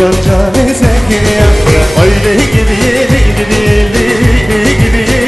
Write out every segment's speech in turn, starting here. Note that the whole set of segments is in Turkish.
canı zekeriya Öyle gidiyor gidiyor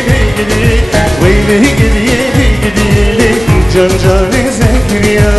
gidiyor Öyle gidiyor gidiyor Can canı zekeriya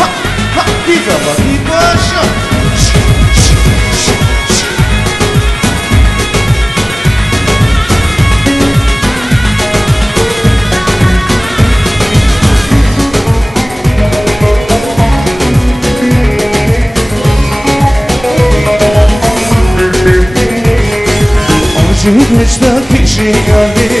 Ojniczna kişiya gidi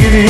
gidi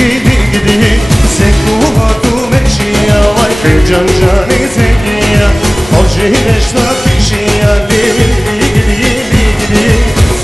gidi Sekuha tu meşiya vay can cani zekiya Ojniczna kişiya gidi gidi gidi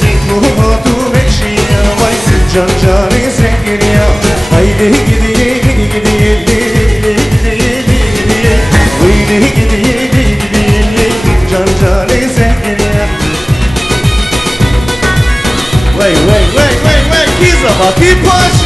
Sekuha tu meşiya vay can cani zekiya Haydi gidi gidi I'll keep pushing.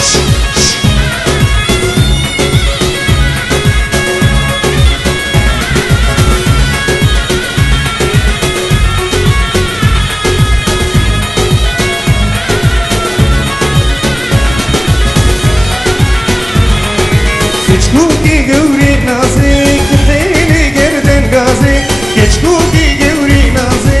Geç kuki gevri nazi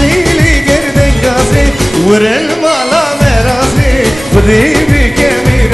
Dili gerden gazi Vurel mala merazi Vdi bi kemi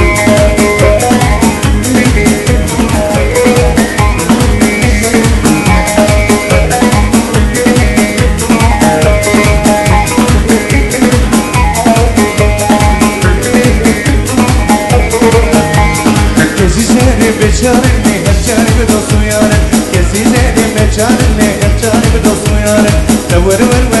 yar Kesin elimle çarım ne hep çarım dostum yar Tavır vır vır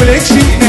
reflection